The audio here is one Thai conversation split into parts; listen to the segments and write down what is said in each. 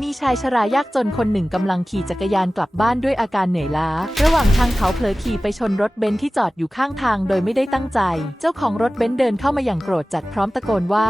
มีชายชรายากจนคนหนึ่งกำลังขี่จักรยานกลับบ้านด้วยอาการเหนื่อยล้า ระหว่างทางเขาเผลอขี่ไปชนรถเบนซ์ที่จอดอยู่ข้างทางโดยไม่ได้ตั้งใจ เจ้าของรถเบนซ์เดินเข้ามาอย่างโกรธจัดพร้อมตะโกนว่า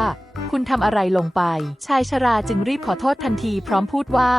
คุณทำอะไรลงไป ชายชราจึงรีบขอโทษทันทีพร้อมพูดว่า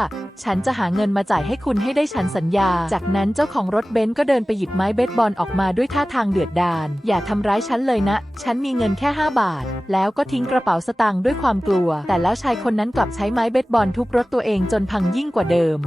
ฉันจะหาเงินมาจ่ายให้คุณให้ได้ฉันสัญญา จากนั้นเจ้าของรถเบนซ์ก็เดินไปหยิบไม้เบสบอลออกมาด้วยท่าทางเดือดดาล อย่าทำร้ายฉันเลยนะ ฉันมีเงินแค่ 5 บาท แล้วก็ทิ้งกระเป๋าสตางค์ด้วยความกลัว แต่แล้วชายคนนั้นกลับใช้ไม้เบสบอลทุบรถตัวเองจนพังยิ่งกว่าเดิม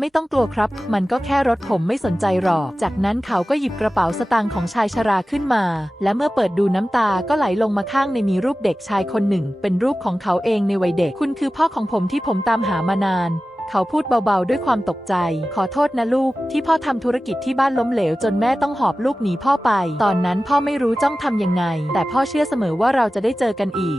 ไม่ต้องกลัวครับ มันก็แค่รถผมไม่สนใจหรอก จากนั้นเขาก็หยิบกระเป๋าสตางค์ของชายชราขึ้นมา และเมื่อเปิดดูน้ำตาก็ไหลลงมาข้างในมีรูปเด็กชายคนหนึ่ง เป็นรูปของเขาเองในวัยเด็ก คุณคือพ่อของผมที่ผมตามหามานานเขาพูดเบาๆ ด้วยความตกใจ ขอโทษนะลูก ที่พ่อทำธุรกิจที่บ้านล้มเหลวจนแม่ต้องหอบลูกหนีพ่อไป ตอนนั้นพ่อไม่รู้จ้องทำยังไง แต่พ่อเชื่อเสมอว่าเราจะได้เจอกันอีก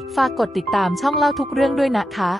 ฝากกดติดตามช่องเล่าทุกเรื่องด้วยนะคะ